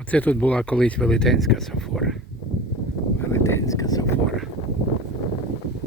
Оце тут була колись велетенська софора. Велетенська софора.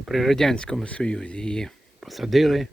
При Радянському Союзі її посадили.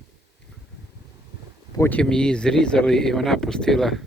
Потім її зрізали і вона пустила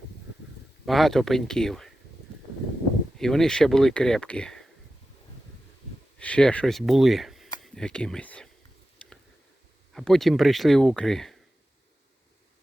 багато пеньків. І вони ще були крепкі. Ще щось були якимись. А потім прийшли укри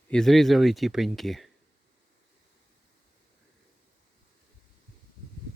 і зрізали ті пеньки.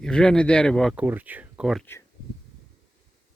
І вже не дерево, а корч. корч.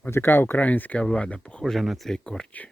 Отака українська влада, похожа на цей корч.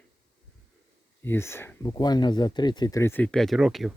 Із буквально за 30-35 років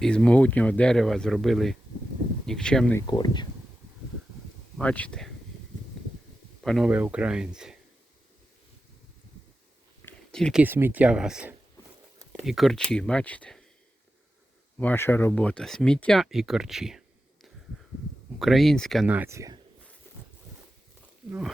із могутнього дерева зробили нікчемний корч. Бачите, панове українці. Тільки сміття вас і корчі, бачите? Ваша робота. Сміття і корчі. Українська нація. Ну,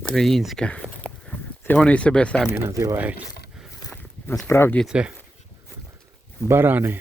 українська. Це вони себе самі називають. Насправді це барани.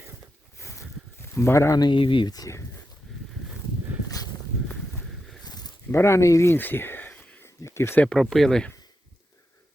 Барани і вівці. Барани і вівці, які все пропили,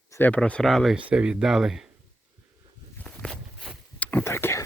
все просрали, все віддали. Отаке.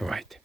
Бувайте.